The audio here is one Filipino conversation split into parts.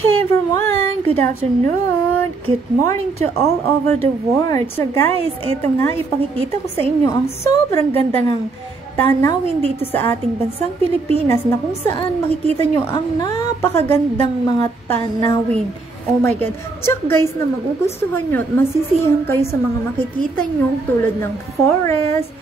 Hey everyone! Good afternoon! Good morning to all over the world! So guys, ito nga, ipakikita ko sa inyo ang sobrang ganda ng tanawin dito sa ating bansang Pilipinas na kung saan makikita nyo ang napakagandang mga tanawin. Oh my God! Check guys na magugustuhan nyo at masisiyahan kayo sa mga makikita nyo tulad ng forest,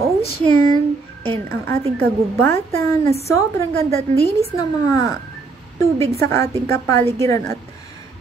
ocean, and ang ating kagubatan na sobrang ganda at linis ng mga tubig sa ating kapaligiran at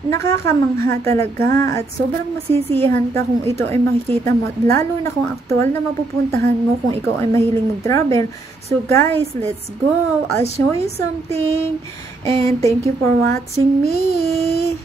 nakakamangha talaga at sobrang masisiyahan ka kung ito ay makikita mo at lalo na kung aktual na mapupuntahan mo kung ikaw ay mahiling mag-travel. So guys, let's go! I'll show you something and thank you for watching me!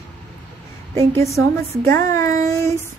Thank you so much guys!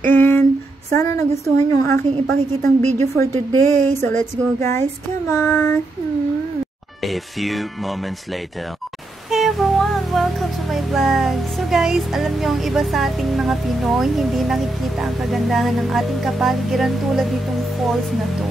And sana nagustuhan yung aking ipakikitang video for today. So let's go guys! Come on! Hmm. A few moments later. Hey everyone! Welcome to my vlog! So guys, alam nyo ang iba sa ating mga Pinoy, hindi nakikita ang kagandahan ng ating kapaligiran tulad nitong falls na to.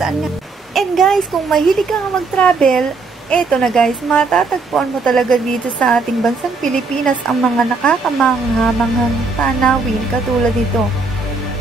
Saan nga? And guys, kung mahilig ka mag-travel, eto na guys, matatagpuan mo talaga dito sa ating bansang Pilipinas ang mga nakakamangha-manghang tanawin katulad nito.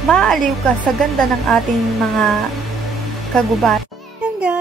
Maaliw ka sa ganda ng ating mga kagubat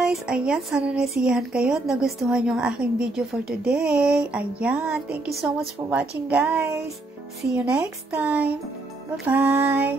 guys, ayan, sana nasiyahan kayo at nagustuhan yung aking video for today. Ayan, thank you so much for watching guys. See you next time. Bye-bye.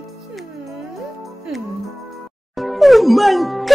Hmm. Hmm. Oh my!